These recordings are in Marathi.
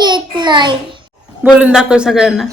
येत नाही. बोलून दाखव सगळ्यांना.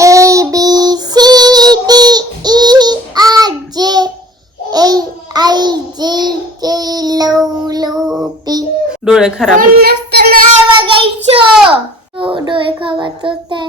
A B C D E R J A I जे के लो लो पी डोळे खराब होत. नाही बघायचं. हो डोळे खावात होते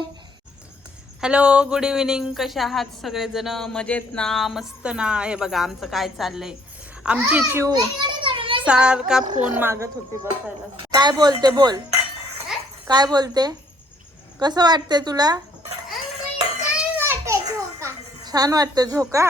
हॅलो गुड इव्हिनिंग कसे आहात सगळेजण? मजेत ना? मस्त ना? हे बघा आमचं काय चाललंय? आमची चिऊ सारखा फोन मागत होती बसायला. काय बोलते बोल. काय बोलते? कसं वाटते तुला? छान वाटते झोका?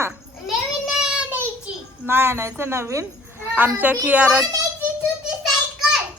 नाही आणायचं नवीन. आमच्या कियारा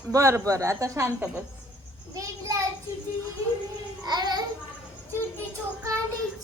बर बर आता शांत बस.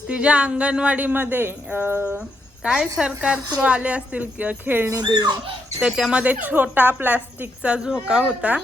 तिच्या अंगणवाडीमध्ये काय सरकार थ्रू आले असतील खेळणी बिळणी त्याच्यामध्ये छोटा प्लास्टिकचा झोका होता.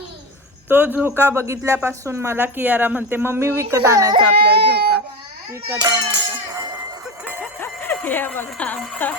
तो झोका बघितल्यापासून मला कियारा म्हणते मम्मी विकत आणायचा आपल्याला झोका. विकत आणायचा. हे बघा आमचा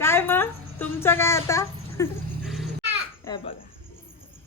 काय मग? तुमचं काय आता? हे बघा.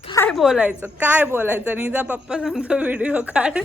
काय बोलायचं? काय बोलायचं? निजा पप्पा सांगतो व्हिडिओ काढ.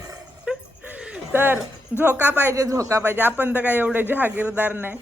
तर झोका पाहिजे झोका पाहिजे. आपण तर काय एवढे जहागीरदार नाही.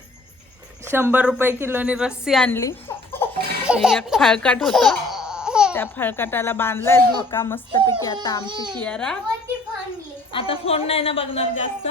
शंभर रुपये किलोनी रस्सी आणली. एक फळकाट होतं. त्या फळकाटाला बांधलाय. झोका मस्तपैकी आता आमची शियारा. आता फोन नाही ना बघणार जास्त.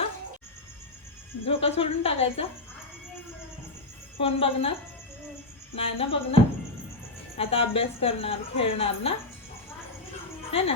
झोका सोडून टाकायचा. फोन बघणार. नाही ना बघणार. आता अभ्यास करणार खेळणार ना. है ना?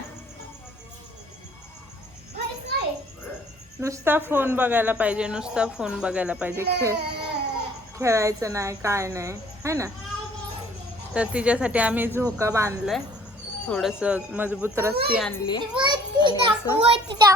नुसता फोन बघायला पाहिजे नुसता फोन बघायला पाहिजे. खेळ खेळायचं नाही काय नाही. है ना? तर तिच्यासाठी आम्ही झोका बांधलाय. थोडस मजबूत रस्सी आणली.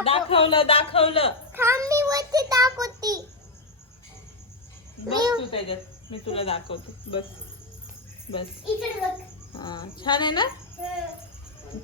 दाखवलं दाखवलं. दाखवती. बस तू त्याच्यात. मी तुला दाखवते. बस. बस. इकडे बघ. हा छान आहे ना?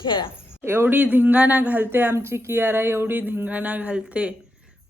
खेळा. एवढी धिंगाणा घालते आमची कियारा एवढी धिंगाणा घालते.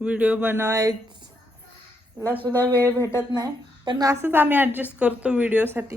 व्हिडिओ बनवायला सुद्धा वेळ भेटत नाही. पण असंच आम्ही ॲडजस्ट करतो व्हिडिओसाठी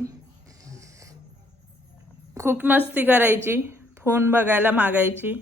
खूप मस्ती करायची फोन बघायला मागायची.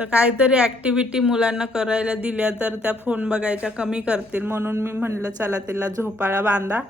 तर काहीतरी ॲक्टिव्हिटी मुलांना करायला दिल्या तर त्या फोन बघायच्या कमी करतील. म्हणून मी म्हणलं चला तिला झोपाळा बांधा.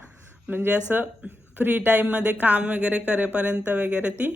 म्हणजे असं फ्री टाईममध्ये काम वगैरे करेपर्यंत वगैरे ती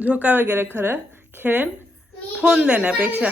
झोका वगैरे खरं खेळेन फोन देण्यापेक्षा.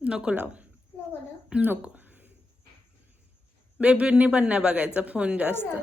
नको लाव. नको बेबींनी पण नाही बघायचं फोन जास्त.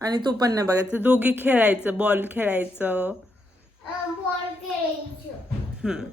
आणि तू पण नाही बघायचं. दोघी खेळायचं बॉल खेळायचं. बॉल खेळायचं.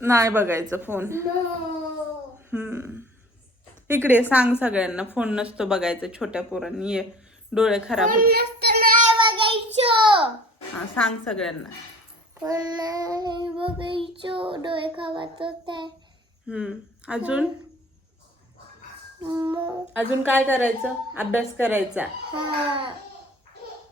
नाही. बघायचं फोन. इकडे सांग सगळ्यांना फोन नसतो बघायचं छोट्या पोरांनी. ये डोळे खराब हा सांग सगळ्यांना. फोन नाही बघायचं डोळे खावात होते हम्म. अजून? अजून काय करायचं? अभ्यास करायचा.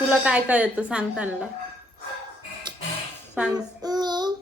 तुला काय काय येतं सांग त्यांना. सांग. मी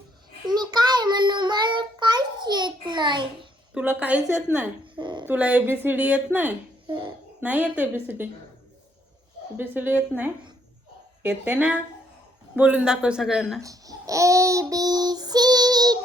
मी काय म्हणू? मला काहीच येत नाही. तुला काहीच येत नाही? तुला एबीसीडी येत नाही? नाही येत एबीसीडी एबीसीडी येत नाही? येते ना. बोलून दाखव सगळ्यांना. A B C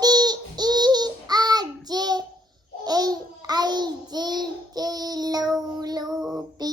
D E R J A I J K L L P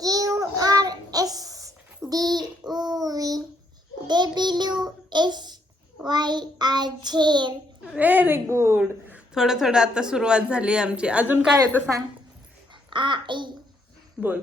Q R S D O V W S Y R Z very good थोडं थोडं आता सुरुवात झाली आमची. अजून काय येतं सांग. आ ई. बोल.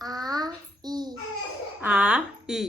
आ ई. आ ई.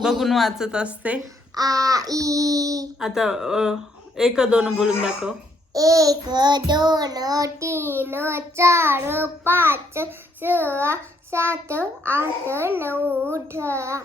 बघून वाचत असते. आ ई. आता अ, एक दोन बोलून दाखव. एक दोन तीन चार पाच सहा सात आठ नऊ दहा.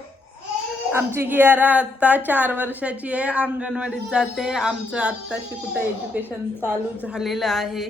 आमची गियारा आता चार वर्षाची आहे. अंगणवाडीत जाते. आमचं आत्ताशी कुठं एज्युकेशन चालू झालेलं आहे.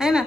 है ना?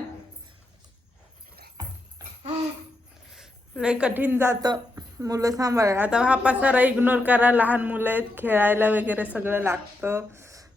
लय कठीण जातं मुलं सांभाळायला. आता हा पसारा इग्नोर करा. लहान मुलं आहेत. खेळायला वगैरे सगळं लागतं.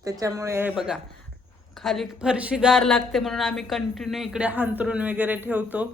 त्याच्यामुळे हे बघा खाली फरशी गार लागते म्हणून आम्ही कंटिन्यू इकडे हंतरून वगैरे ठेवतो.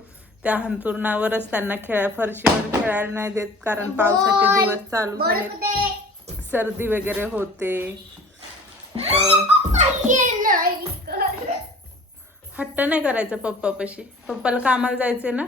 त्या हंतरुणावरच त्यांना खेळा फरशीवर खेळायला नाही देत कारण पावसाचे दिवस चालू झाले सर्दी वगैरे होते. हट्ट नाही करायचं पप्पापाशी. पप्पाला कामाला जायचे ना?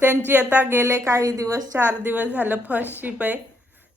त्यांची आता गेले काही दिवस चार दिवस झालं फर्स्ट शिप आहे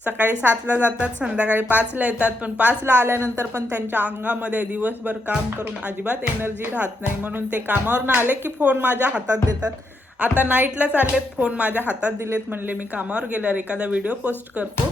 सकाळी सातला जातात संध्याकाळी पाचला येतात पण पाचला आल्यानंतर पण त्यांच्या अंगामध्ये दिवसभर काम करून अजिबात एनर्जी राहत नाही. म्हणून ते कामावरून आले की फोन माझ्या हातात देतात. आता नाईटला चाललेत फोन माझ्या हातात दिलेत म्हणले मी कामावर गेल्यावर एखादा व्हिडिओ पोस्ट करतो.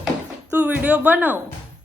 तू व्हिडिओ बनव.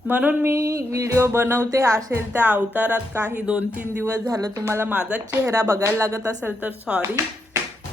म्हणून मी व्हिडिओ बनवते असेल त्या अवतारात काही दोन तीन दिवस झालं तुम्हाला माझाच चेहरा बघायला लागत असेल तर सॉरी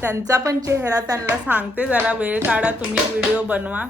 त्यांचा पण चेहरा त्यांना सांगते जरा वेळ काढा तुम्ही व्हिडिओ बनवा.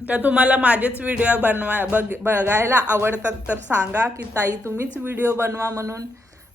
का तुम्हाला माझेच व्हिडिओ बनवा बघ बघायला आवडतात तर सांगा की ताई तुम्हीच व्हिडिओ बनवा म्हणून.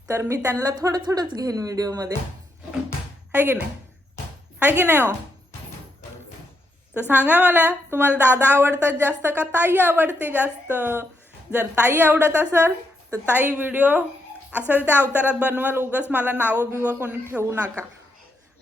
तर मी त्यांना थोडं थोडंच घेईन व्हिडिओमध्ये आहे की नाही? आहे की नाही हो? तर सांगा मला तुम्हाला दादा आवडतात जास्त का ताई आवडते जास्त? जर ताई आवडत असेल तर ताई व्हिडिओ असेल त्या अवतारात बनवाल. उगच मला नावं बिवं कोणी ठेवू नका.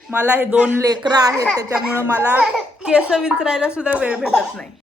मला हे दोन लेकरं आहेत त्याच्यामुळं मला केस विंचरायला सुद्धा वेळ भेटत नाही.